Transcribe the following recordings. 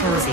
Tozy.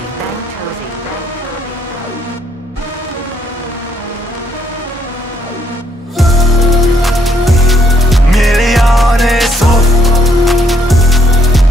Miliony słów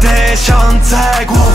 Tysiące głów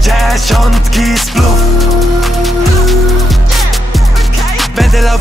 Dziesiątki splów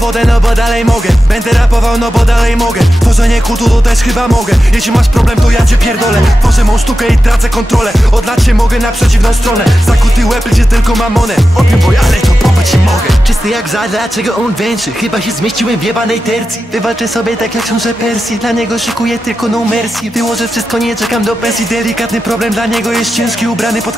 wodę, no bo dalej mogę. Będę rapował, no bo dalej mogę. Tworzenie to też chyba mogę. Jeśli masz problem, to ja cię pierdolę. Tworzę mą sztukę i tracę kontrolę. Od lat się mogę na przeciwną stronę. Zakuty łeb, gdzie tylko mamonę Opium boj, ale to pobyć się mogę. Czysty jak za, dlaczego on węszy? Chyba się zmieściłem w jebanej tercji. Wywalczę sobie tak jak książę Persji Dla niego szykuję tylko no mercy. Wyłożę wszystko, nie czekam do pensji. Delikatny problem dla niego jest ciężki. Ubrany pod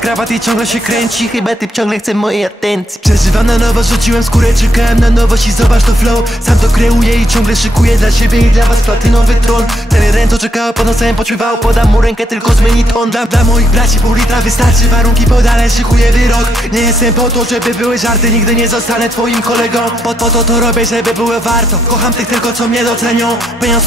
krawat i ciągle się kręci. Chyba typ ciągle chce mojej atencji. Przeżywam na nowo, rzuciłem skórę Czekałem na nowość i zobacz to flow. Sam to kreuję i ciągle szykuję Dla siebie i dla was platynowy tron Ten co czekał, pod nosem poćpiewał Podam mu rękę, tylko zmieni ton. Dla, dla moich braci pół litra wystarczy. Warunki podane, szykuję wyrok. Nie jestem po to, żeby były żarty. Nigdy nie zostanę twoim kolegą. Po, po to to robię, żeby było warto. Kocham tych tylko, co mnie docenią. Pieniądz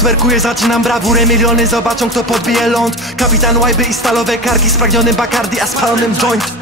werkuję, zaczynam brawurę. Miliony zobaczą, kto podbije ląd. Kapitan Łajby i stalowe karki Spragnionym Bacardi, a spalonym joint.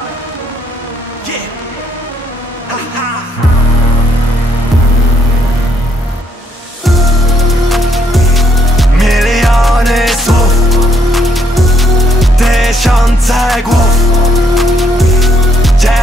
Miliony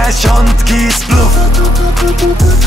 Dziesiątki splów Oni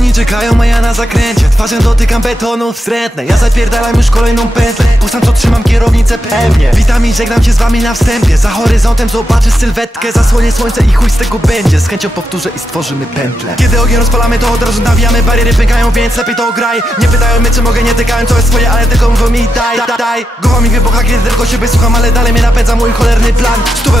czekają, a ja na zakręcie. Twarzą dotykam betonu wstrętne. Ja zapierdalam już kolejną pętlę. Puszczam co trzymam kierownicę pewnie. Witam i żegnam się z wami na wstępie. Za horyzontem zobaczysz sylwetkę. Zasłonię słońce i chuj z tego będzie. Z chęcią powtórzę i stworzymy pętlę. Kiedy ogień rozpalamy to od razu nawijamy. Bariery pękają, więc lepiej to graj Nie pytają mnie czy mogę, nie tykają co jest swoje Ale tylko mówią mi daj, daj, daj. Głowa mi wybucha, kiedy tylko siebie słucham Ale dalej mnie napędza mój cholerny plan. Stówę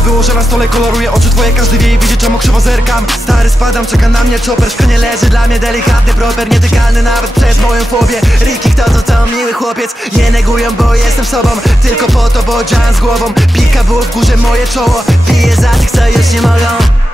wyłożę na stole, koloruję oczy twoje Każdy wie i widzi czemu krzywo zerkam. Stary spadam, czeka na mnie chopper Szkonie leży. Dla mnie delikatny proper Nietykalny nawet przez moją fobię. Ricky kto to co miły chłopiec? Nie negują, bo jestem sobą. Tylko po to, bo działem z głową. Pika było w górze moje czoło. Piję za tych, co już nie mogą